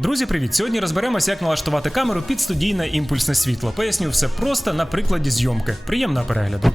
Друзі, привіт! Сьогодні розберемося, як налаштувати камеру під студійне імпульсне світло. Поясню все просто на прикладі зйомки. Приємного перегляду.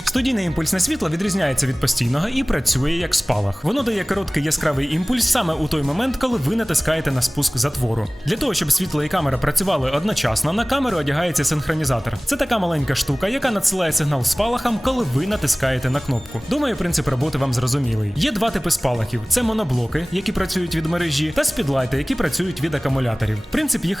Студійне імпульсне світло відрізняється від постійного і працює як спалах. Воно дає короткий яскравий імпульс саме у той момент, коли ви натискаєте на спуск затвору. Для того, щоб світло і камера працювали одночасно, на камеру одягається синхронізатор. Це така маленька штука, яка надсилає сигнал спалахам, коли ви натискаєте на кнопку. Думаю, принцип роботи вам зрозумілий. Є два типи спалахів: це моноблоки, які працюють від мережі, та спідлайти, які працюють від акумуляторів. Принцип їх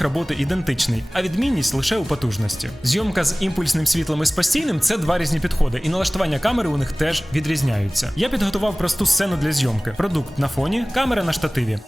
роботи ідентичний, а відмінність лише у потужності. Зйомка з імпульсним світлом і з постійним це два різні підходи, і налаштування камери у них теж відрізняються. Я підготував просту сцену для зйомки: продукт на фоні, камера на штативі.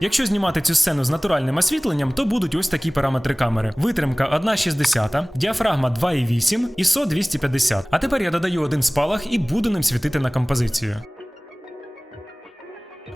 Якщо знімати цю сцену з натуральним освітленням, то будуть ось такі параметри камери: витримка 1,60, діафрагма 2,8, ISO 250. А тепер я додаю один спалах і буду ним світити на композицію.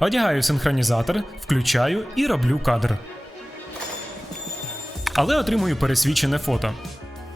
Одягаю синхронізатор, включаю і роблю кадр. Але отримую пересвічене фото.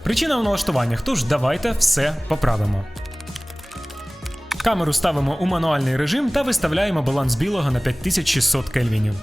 Причина у налаштуваннях, тож давайте все поправимо. Камеру ставимо у мануальний режим та виставляємо баланс білого на 5600 кельвінів.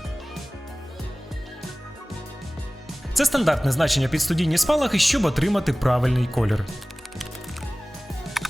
Це стандартне значення під студійні спалахи, щоб отримати правильний колір.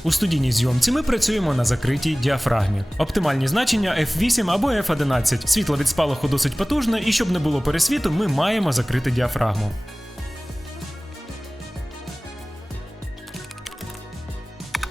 У студійній зйомці ми працюємо на закритій діафрагмі. Оптимальні значення F8 або F11. Світло від спалаху досить потужне, і щоб не було пересвіту, ми маємо закрити діафрагму.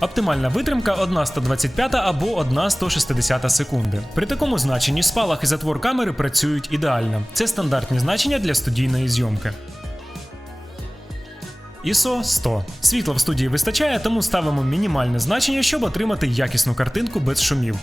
Оптимальна витримка 1,125 або 1,160 секунди. При такому значенні спалах і затвор камери працюють ідеально. Це стандартні значення для студійної зйомки. ISO 100. Світла в студії вистачає, тому ставимо мінімальне значення, щоб отримати якісну картинку без шумів.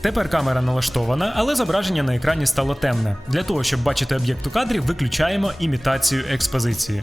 Тепер камера налаштована, але зображення на екрані стало темне. Для того, щоб бачити об'єкт у кадрі, виключаємо імітацію експозиції.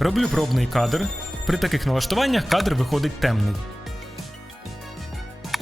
Роблю пробний кадр. При таких налаштуваннях кадр виходить темний.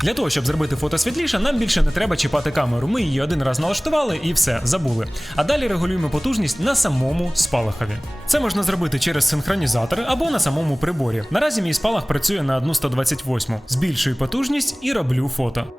Для того, щоб зробити фото світліше, нам більше не треба чіпати камеру. Ми її один раз налаштували і все, забули. А далі регулюємо потужність на самому спалахові. Це можна зробити через синхронізатор або на самому приборі. Наразі мій спалах працює на 1,128. Збільшую потужність і роблю фото.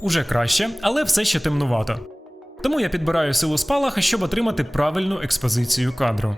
Уже краще, але все ще темнувато. Тому я підбираю силу спалаха, щоб отримати правильну експозицію кадру.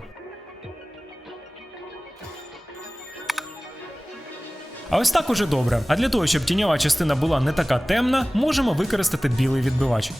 А ось так уже добре. А для того, щоб тіньова частина була не така темна, можемо використати білий відбивач.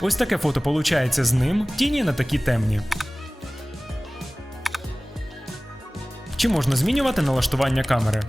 Ось таке фото получається з ним, тіні не такі темні. Чи можна змінювати налаштування камери?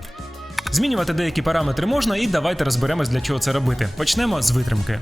Змінювати деякі параметри можна, і давайте розберемось, для чого це робити. Почнемо з витримки.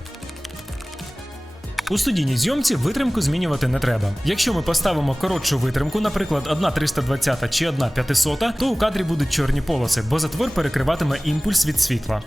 У студійній зйомці витримку змінювати не треба. Якщо ми поставимо коротшу витримку, наприклад, 1,320 чи 1,500, то у кадрі будуть чорні полоси, бо затвор перекриватиме імпульс від світла.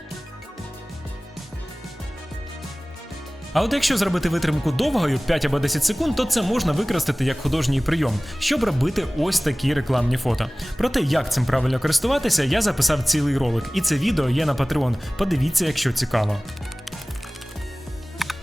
А от якщо зробити витримку довгою 5 або 10 секунд, то це можна використати як художній прийом, щоб робити ось такі рекламні фото. Про те, як цим правильно користуватися, я записав цілий ролик, і це відео є на Patreon. Подивіться, якщо цікаво.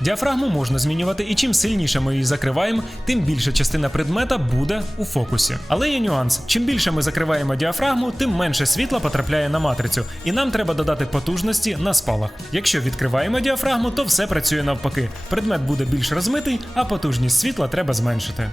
Діафрагму можна змінювати, і чим сильніше ми її закриваємо, тим більша частина предмета буде у фокусі. Але є нюанс: чим більше ми закриваємо діафрагму, тим менше світла потрапляє на матрицю, і нам треба додати потужності на спалах. Якщо відкриваємо діафрагму, то все працює навпаки. Предмет буде більш розмитий, а потужність світла треба зменшити.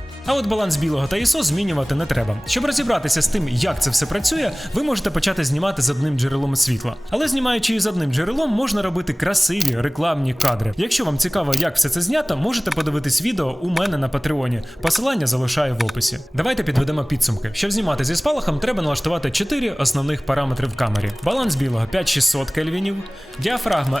А от баланс білого та ISO змінювати не треба. Щоб розібратися з тим, як це все працює, ви можете почати знімати з одним джерелом світла. Але знімаючи із одним джерелом, можна робити красиві рекламні кадри. Якщо вам цікаво, як все це знято, можете подивитись відео у мене на Патреоні. Посилання залишаю в описі. Давайте підведемо підсумки. Щоб знімати зі спалахом, треба налаштувати 4 основних параметри в камері: баланс білого 5600 кельвінів, діафрагма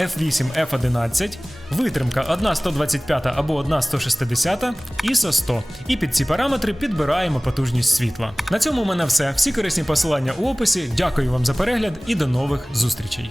F8 F11, витримка 1,125 або 1,160, ISO 100. І під ці параметри підбираємо потужність світла. На цьому у мене все. Всі корисні посилання у описі. Дякую вам за перегляд і до нових зустрічей.